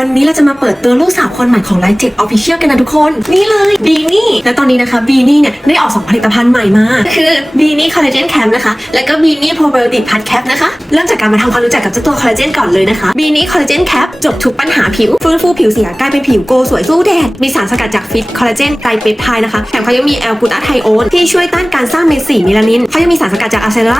วันนี้เราจะมาเปิดตัวลูกสาวคนใหม่ของไลท์เจ็ o ออฟฟิเชียลกันนะทุกคน นี่เลยบีนี่และตอนนี้นะคะบีนี่เนี่ยได้ออก2ผลิตภัณฑ์ใหม่มาคือบีนี่คอลลาเจนแคมนะคะ แล้วก็บีนี่โปรไบโอติกพัดแคปนะคะเริ่มจากการมาทำความรู้จักกับเจ้าตัวคอลลาเจนก่อนเลยนะคะบีนี่คอลลาเจนแคปจบทุกปัญหาผิวฟื้นฟูผิวเสียกลายเป็นผิวโกสวยสู้แดดมีสารสกัดจากฟิตคอลลาเจนไตรเปปไทด์นะคะแถมเขายังมีแอลกูตาไทโอนที่ช่วยต้านการสร้างเมสสีเมลานินเขายังมีสารสกัดจากอะเซลลา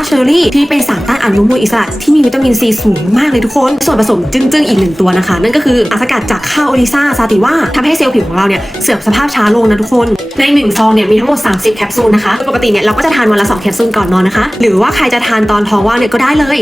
เชอรี่ที่เป็นสารต้านอนุมูลอิสระที่มีวิตามินซีสูงมากเลยทุกคน ส่วนผสมจึ้งๆอีกหนึ่งตัวนะคะ นั่นก็คือสารสกัดจากข้าวโอริซาซาติว่าทำให้เซลล์ผิวของเราเนี่ยเสื่อมสภาพช้าลงนะทุกคน ในหนึ่งซองเนี่ยมีทั้งหมด 30 แคปซูลนะคะโดยปกติเนี่ยเราก็จะทานวันละ2แคปซูลก่อนนอนนะคะ หรือว่าใครจะทานตอนท้องว่างเนี่ยก็ได้เลย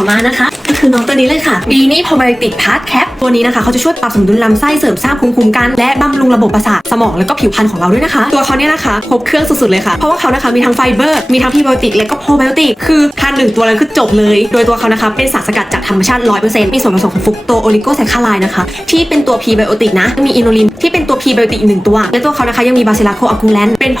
อมานะคะ ก็คือน้องตัวนี้เลยค่ะบีนี่พอไบติกพาร์ทแคปตัวนี้นะคะเขาจะช่วยปรับสมดุลลำไส้เสริมสร้างภูมิคุ้มกันและบำรุงระบบประสาทสมองและก็ผิวพรรณของเราด้วยนะคะ ตัวเขาเนี่ยนะคะครบเครื่องสุดๆเลยค่ะ เพราะว่าเขานะคะมีทั้งไฟเบอร์มีทั้งพรีไบโอติกและก็โปรไบโอติกคือทานหนึ่งตัวแล้วคือจบเลย โดยตัวเขานะคะเป็นสารสกัดจากธรรมชาติ100%มีส่วนผสมของฟุกโตโอลิโกไซคลาไลน์นะคะที่เป็นตัวพรีไบโอติกนะมีอินูลินที่เป็นต พรีไบโอติกหนึ่งตัว และตัวเขานะคะยังมีบาซิลัสโคอะกูแลนเป็นโป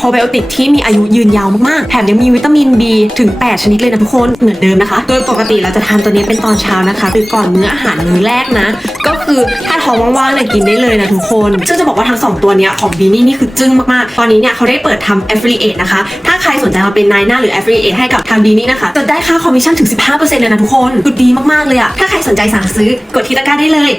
รไบโอติกที่มีอายุยืนยาวมากๆ แถมยังมีวิตามิน B ถึง 8 ชนิดเลยนะทุกคน เหมือนเดิมนะคะ โดยปกติเราจะทานตัวนี้เป็นตอนเช้านะคะหรือก่อนมื้ออาหารมื้อแรกนะ ก็คือถ้าท้องว่างๆเนี่ยกินได้เลยนะทุกคน ซึ่งจะบอกว่าทั้งสองตัวเนี้ยของบีนี่นี่คือจึ้งมากๆ ตอนนี้เนี่ยเขาได้เปิดทำ affiliate นะคะ ถ้าใครสนใจมาเป็นนายหน้าหรือ affiliate ให้กับทางบีนี่นะคะ จะได้ค่าคอมมิชชั่นถึง 15%เลยนะทุกคนคือดีมากๆเลยอะถ้าใครสนใจสั่งซื้อกดที่ตะกร้าได้เลย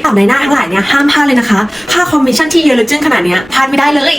กับนายหน้าทั้งหลายเนี่ยห้ามพลาดเลยนะคะ ค่าคอมมิชชั่นที่เยอะเหลือจึ้งขนาดเนี้ยพลาดไม่ได้เลย